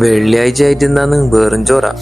വെള്ളിയാഴ്ച ആയിട്ട് എന്താന്ന് വേറും ചോറാ.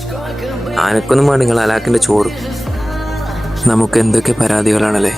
ആനക്കൊന്നും വേണം നിങ്ങൾ അലാക്കിന്റെ ചോറ്. നമുക്ക് എന്തൊക്കെ പരാതികളാണല്ലേ?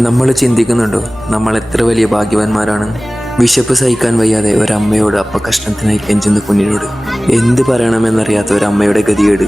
നമ്മൾ ചിന്തിക്കുന്നുണ്ടോ? നമ്മൾ എത്ര വലിയ ഭാഗ്യവാന്മാരാണ്? വിശപ്പ് സഹിക്കാൻ വയ്യാതെ ഒരമ്മയോട് അപ്പ കഷ്ണത്തിനായി കെഞ്ചുന്ന കുഞ്ഞിനോട് എന്ത് പറയണമെന്നറിയാത്ത ഒരമ്മയുടെ ഗതികേട്?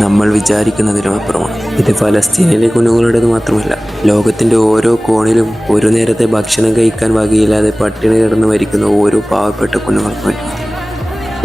നമ്മൾ വിചാരിക്കുന്നതിനും അപ്പുറമാണ്. ഇത് ഫലസ്തീനിലെ കുഞ്ഞുങ്ങളുടേത് മാത്രമല്ല ലോകത്തിന്റെ ഓരോ കോണിലും ഒരു നേരത്തെ ഭക്ഷണം കഴിക്കാൻ വകയില്ലാതെ പട്ടിണി കിടന്ന് മരിക്കുന്ന ഓരോ പാവപ്പെട്ട കുഞ്ഞുങ്ങൾക്കും വേണ്ടി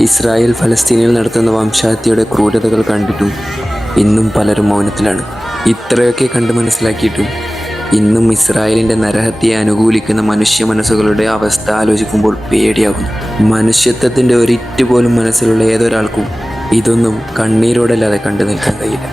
ഇസ്രായേൽ ഫലസ്തീനിൽ നടത്തുന്ന വംശഹത്യയുടെ ക്രൂരതകൾ കണ്ടിട്ടും ഇന്നും പലരും മൗനത്തിലാണ്. ഇത്രയൊക്കെ കണ്ട് മനസ്സിലാക്കിയിട്ടും ഇന്നും ഇസ്രായേലിന്റെ നരഹത്യയെ അനുകൂലിക്കുന്ന മനുഷ്യ മനസ്സുകളുടെ അവസ്ഥ ആലോചിക്കുമ്പോൾ പേടിയാകുന്നു. മനുഷ്യത്വത്തിന്റെ ഒരിറ്റ് പോലും മനസ്സിലുള്ള ഏതൊരാൾക്കും ഇതൊന്നും കണ്ണീരോടല്ലാതെ കണ്ടു നിൽക്കാൻ കഴിയില്ല.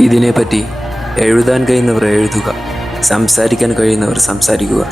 ഇതിനെപ്പറ്റി എഴുതാൻ കഴിയുന്നവർ എഴുതുക സംസാരിക്കാൻ കഴിയുന്നവർ സംസാരിക്കുക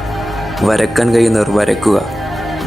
വരക്കാൻ കഴിയുന്നവർ വരക്കുക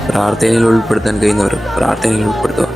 പ്രാർത്ഥനയിൽ ഉൾപ്പെടുത്താൻ കഴിയുന്നവർ പ്രാർത്ഥനയിൽ ഉൾപ്പെടുത്തുക.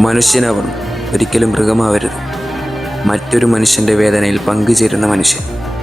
മനുഷ്യനാവണം. ഒരിക്കലും മൃഗമാവരുത്. മറ്റൊരു മനുഷ്യന്റെ വേദനയിൽ പങ്കുചേരുന്ന മനുഷ്യൻ.